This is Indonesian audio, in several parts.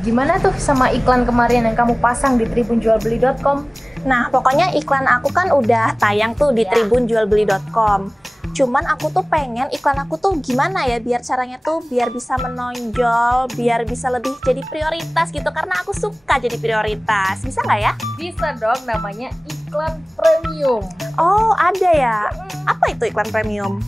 Gimana tuh sama iklan kemarin yang kamu pasang di tribunjualbeli.com? Nah, pokoknya iklan aku kan udah tayang tuh di Ya. tribunjualbeli.com. Cuman aku tuh pengen iklan aku tuh gimana ya biar caranya tuh biar bisa menonjol, biar bisa lebih jadi prioritas gitu karena aku suka jadi prioritas. Bisa nggak ya? Bisa dong namanya iklan premium. Oh, ada ya. Apa itu iklan premium?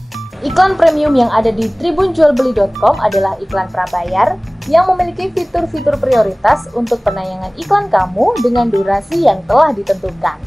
Iklan premium yang ada di tribunjualbeli.com adalah iklan prabayar yang memiliki fitur-fitur prioritas untuk penayangan iklan kamu dengan durasi yang telah ditentukan.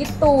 Gitu.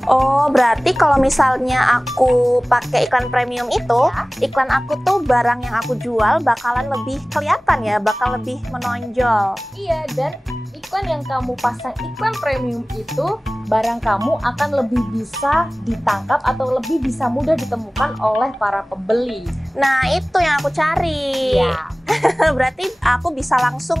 Oh, berarti kalau misalnya aku pakai iklan premium itu, iklan aku tuh barang yang aku jual bakalan lebih kelihatan ya, bakal lebih menonjol. Iya, dan iklan yang kamu pasang iklan premium itu barang kamu akan lebih bisa ditangkap atau lebih bisa mudah ditemukan oleh para pembeli. Nah, itu yang aku cari. Iya. berarti aku bisa langsung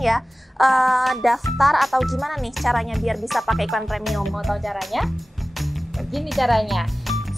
ya eh, daftar atau gimana nih caranya biar bisa pakai iklan premium? Mau tahu caranya? Begini caranya.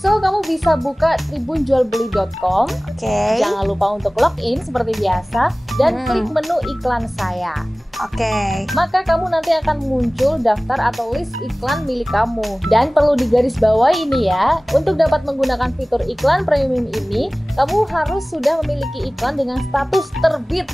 So, kamu bisa buka tribunjualbeli.com. Oke. Jangan lupa untuk login seperti biasa dan Hmm. klik menu iklan saya. Oke. Maka kamu nanti akan muncul daftar atau list iklan milik kamu. Dan perlu digarisbawahi ini ya, untuk dapat menggunakan fitur iklan premium ini, kamu harus sudah memiliki iklan dengan status terbit.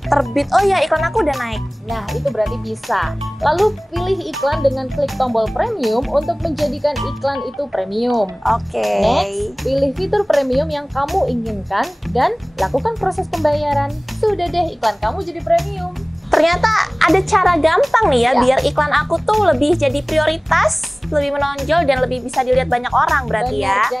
Terbit. Oh ya, iklan aku udah naik. Nah, itu berarti bisa. Lalu pilih iklan dengan klik tombol premium untuk menjadikan iklan itu premium. Oke. Next, pilih fitur premium yang kamu inginkan dan lakukan proses pembayaran. Sudah deh, iklan kamu jadi premium. Ternyata ada cara gampang nih ya, Ya. biar iklan aku tuh lebih jadi prioritas, lebih menonjol dan lebih bisa dilihat banyak orang berarti ya. Benar,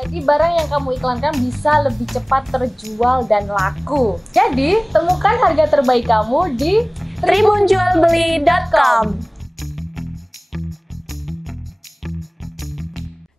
Jadi barang yang kamu iklankan bisa lebih cepat terjual dan laku. Jadi, temukan harga terbaik kamu di tribunjualbeli.com.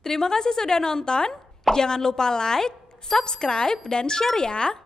Terima kasih sudah nonton. Jangan lupa like, subscribe, dan share ya.